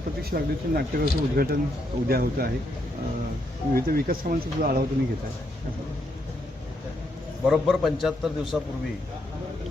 प्रतीक्षा लागलीचं नाट्यगृहाचं उद्घाटन उद्या होतं आहे. विविध विकास कामांचा सुद्धा आढावा तुम्ही घेत आहे बरोबर पंच्याहत्तर दिवसापूर्वी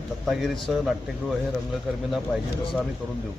रत्नागिरीचं नाट्यगृह हे रंगकर्मींना पाहिजे तसं आम्ही करून देऊ.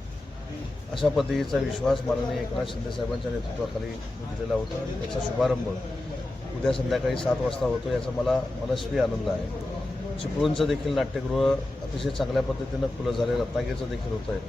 अशा पद्धतीचा विश्वास माननीय एकनाथ शिंदे साहेबांच्या नेतृत्वाखाली दिलेला होता. त्याचा शुभारंभ उद्या संध्याकाळी सात वाजता होतो याचा मला मनस्वी आनंद आहे. चिपळूणचं देखील नाट्यगृह अतिशय चांगल्या पद्धतीनं खुलं झालं रत्नागिरीचं देखील होतं आहे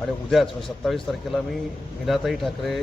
आणि उद्याच म्हणजे सत्तावीस तारखेला मी मीनाताई ठाकरे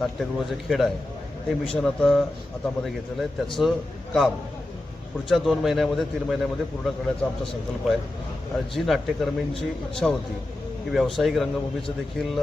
नाट्यगृह जे खेड आहे ते मिशन आता हातामध्ये घेतलेलं आहे. त्याचं काम पुढच्या दोन महिन्यामध्ये तीन महिन्यामध्ये पूर्ण करण्याचा आमचा संकल्प आहे. आणि जी नाट्यकर्मींची इच्छा होती की व्यावसायिक रंगभूमीचं देखील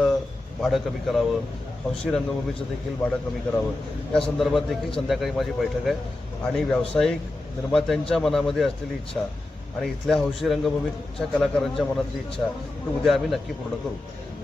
भाडं कमी करावं हौशी रंगभूमीचं देखील भाडं कमी करावं या संदर्भात देखील संध्याकाळी माझी बैठक आहे. आणि व्यावसायिक निर्मात्यांच्या मनामध्ये असलेली इच्छा आणि इथल्या हौशी रंगभूमीच्या कलाकारांच्या मनातली इच्छा ही उद्या आम्ही नक्की पूर्ण करू.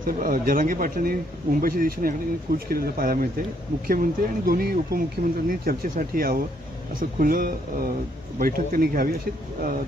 तर अं, जरांगे पाटलांनी मुंबईच्या दिशेने याकडे कूच केलेलं पाहायला मिळते. मुख्यमंत्री आणि दोन्ही उपमुख्यमंत्र्यांनी चर्चेसाठी यावं असं खुलं बैठक त्यांनी घ्यावी अशी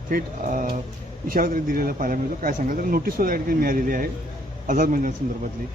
थेट इशारा तरी दिलेला पाहायला मिळतो. काय सांगा तर नोटीस सुद्धा या ठिकाणी मिळालेली आहे आझाद मैदानासंदर्भातली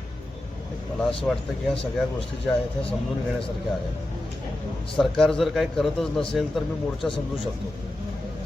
मला असं वाटतं की ह्या सगळ्या गोष्टी ज्या आहेत ह्या समजून घेण्यासारख्या आहेत. सरकार जर काही करतच नसेल तर मी मोर्चा समजू शकतो.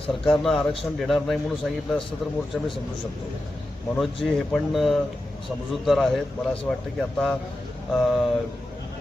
सरकारनं आरक्षण देणार नाही म्हणून सांगितलं असतं तर मोर्चा मी समजू शकतो. मनोजजी हे पण समजूतदार आहेत. मला असं वाटतं की आता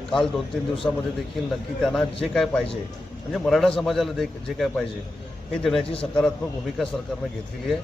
काल दोन तीन दिवसामध्ये देखील नक्की त्यांना जे काय पाहिजे म्हणजे मराठा समाजाला दे जे काय पाहिजे हे देण्याची सकारात्मक भूमिका सरकारनं घेतलेली आहे.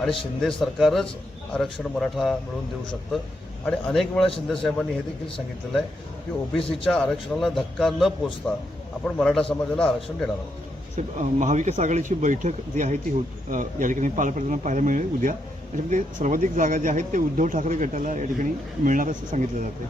आणि शिंदे सरकारच आरक्षण मराठा मिळवून देऊ शकतं. आणि अनेक वेळा शिंदे साहेबांनी हे देखील सांगितलेलं आहे की ओबीसीच्या आरक्षणाला धक्का न पोचता आपण मराठा समाजाला आरक्षण देणार आहोत. महाविकास आघाडीची बैठक जी आहे ती होत या ठिकाणी पार पडताना पाहायला मिळेल उद्या. त्याच्यामध्ये सर्वाधिक जागा ज्या आहेत ते उद्धव ठाकरे गटाला या ठिकाणी मिळणार असं सांगितलं जाते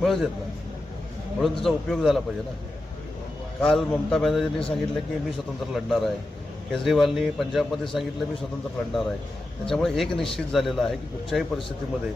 मिळत येत ना म्हणून त्याचा उपयोग झाला पाहिजे ना. काल ममता बॅनर्जींनी सांगितलं की मी स्वतंत्र लढणार आहे. केजरीवालनी पंजाबमध्ये सांगितलं मी स्वतंत्र लढणार आहे. त्याच्यामुळे एक निश्चित झालेलं आहे की कुठच्याही परिस्थितीमध्ये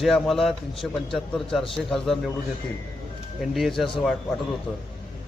जे आम्हाला तीनशे पंच्याहत्तर चारशे खासदार निवडून येतील एन डी एचे असं वाट वाटत होतं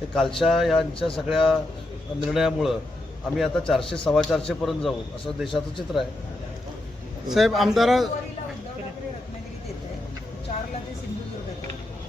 ते कालच्या यांच्या सगळ्या निर्णयामुळं आम्ही आता चारशे सव्वा चारशेपर्यंत जाऊ असं देशाचं चित्र आहे साहेब आमदार.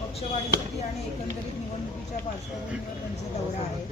पक्षवाढीसाठी आणि एकंदरीत निवडणुकीच्या पार्श्वभूमीवर त्यांचे दौरा आहे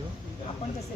आपण कसे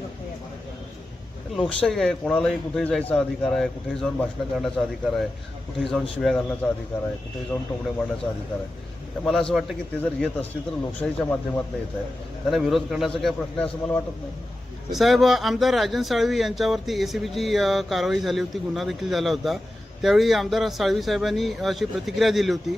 लोकशाही आहे कोणालाही कुठेही जायचा अधिकार आहे कुठेही जाऊन भाषणं करण्याचा अधिकार आहे कुठेही जाऊन शिव्या घालण्याचा अधिकार आहे कुठेही जाऊन टोमणे मारण्याचा अधिकार आहे तर मला असं वाटतं की ते जर येत असतील तर लोकशाहीच्या माध्यमातून येत आहे त्यांना विरोध करण्याचा काही प्रश्न आहे असं मला वाटत नाही. साहेब आमदार राजन साळवी यांच्यावरती एसीबीची कारवाई झाली होती गुन्हा देखील झाला होता. त्यावेळी आमदार साळवी साहेबांनी अशी प्रतिक्रिया दिली होती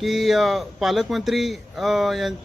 की पालकमंत्री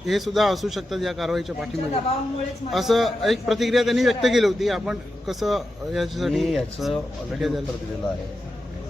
हे सुद्धा असू शकतात या कारवाईच्या मला असं एक प्रतिक्रिया त्यांनी व्यक्त केली होती. आपण कसं याच्यासाठी याचं ऑलरेडी उत्तर दिलेलं आहे.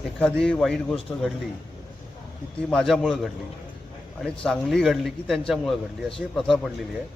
एखादी वाईट गोष्ट घडली की ती माझ्यामुळं घडली आणि चांगली घडली की त्यांच्यामुळं घडली. अशी प्रथा पडलेली आहे.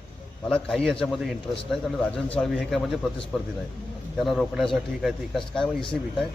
मला काही याच्यामध्ये इंटरेस्ट नाही आणि राजन साळवी हे काय म्हणजे प्रतिस्पर्धी नाही त्यांना रोखण्यासाठी काय ते इकास काय ई सी बी काय?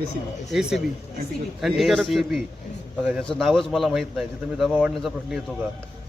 ACB ACB anti A C B बघा ज्याचं नावच मला माहीत नाही तिथं मी दबाव वाढण्याचा प्रश्न येतो का?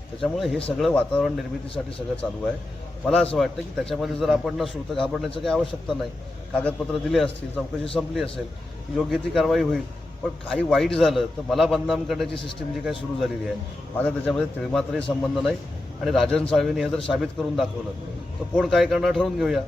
त्याच्यामुळे हे सगळं वातावरण निर्मितीसाठी सगळं चालू आहे. मला असं वाटतं की त्याच्यामध्ये जर आपण नसू तर घाबरण्याचं काही आवश्यकता नाही कागदपत्र दिले असतील चौकशी संपली असेल योग्य ती कारवाई होईल. पण काही वाईट झालं तर मला बदनाम करण्याची सिस्टीम जी काही सुरू झालेली आहे माझा त्याच्यामध्ये त्रिमात्रही संबंध नाही आणि राजन साळवीने हे जर साबित करून दाखवलं तर कोण काय करणार ठरवून घेऊया.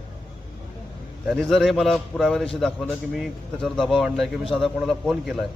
त्यांनी जर हे मला पुराव्यानिशी दाखवलं की मी त्याच्यावर दबाव आणलाय की मी साधा कोणाला फोन केलाय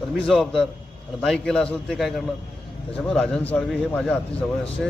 तर मी जबाबदार. आणि नाही केला असेल ते काय करणार? त्याच्यामुळे राजन साळवी हे माझ्या अति जवळचे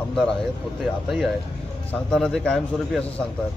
आमदार आहेत होते आताही आहेत. सांगताना ते कायमस्वरूपी असं सांगतात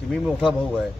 की मी मोठा भाऊ आहे.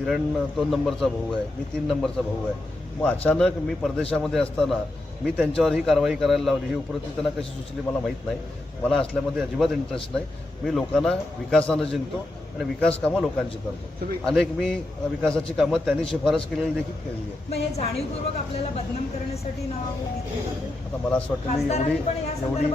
किरण दोन नंबरचा भाऊ आहे मी तीन नंबरचा भाऊ आहे. मग अचानक मी परदेशामध्ये असताना मी त्यांच्यावर ही कारवाई करायला लावली. ही उपरती त्यांना कशी सुचली मला माहीत नाही. मला असल्यामध्ये अजिबात इंटरेस्ट नाही. मी लोकांना विकासानं जिंकतो आणि विकास कामं लोकांची करतो. अनेक मी विकासाची कामं त्यांनी शिफारस केलेली देखील केलेली आहे. जाणीवपूर्वक आपल्याला बदनाम करण्यासाठी नाव घेतलं? जातं. आता मला असं वाटतं मी एवढी एवढी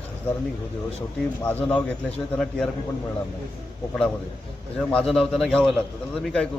खासदारांनी घेऊ दे हो. शेवटी माझं नाव घेतल्याशिवाय त्यांना टी आर पी पण मिळणार नाही कोकणामध्ये. त्याच्यामुळे माझं नाव त्यांना घ्यावं लागतं. त्याला तर मी काय करू?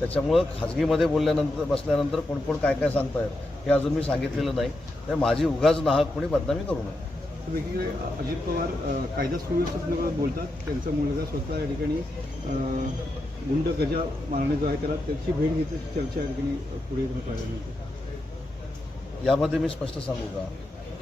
त्याच्यामुळं खाजगीमध्ये बोलल्यानंतर बसल्यानंतर कोण कोण काय काय सांगतायत हे अजून मी सांगितलेलं नाही. त्यामुळे माझी उगाच नाहक कोणी बदनामी करू नये. वेगवेगळे अजित पवार कायदा सुव्यवस्था संदर्भात बोलतात. त्यांचा मुलगा स्वतः या ठिकाणी गुंड गजा मारणे जो आहे त्याला त्याची भेट घेतल्याची चर्चा या ठिकाणी पुढे यामध्ये मी स्पष्ट सांगू का?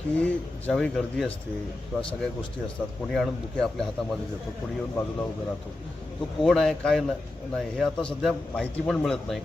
की ज्यावेळी गर्दी असते किंवा सगळ्या गोष्टी असतात कोणी आणून बुके आपल्या हातामध्ये देतो कोणी येऊन बाजूला उभं राहतो तो कोण आहे काय न- नाही हे आता सध्या माहिती पण मिळत नाही.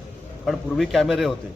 कारण पूर्वी कॅमेरे होते.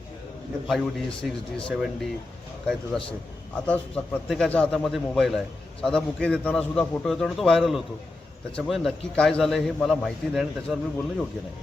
Five D six D seven D काय तर असे. आता प्रत्येकाच्या हातामध्ये मोबाईल आहे. साधा बुके देताना सुद्धा फोटो येतो आणि तो व्हायरल होतो. त्याच्यामुळे नक्की काय झालं हे मला माहिती नाही आणि त्याच्यावर मी बोलणं योग्य नाही.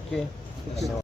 ओके. धन्यवाद.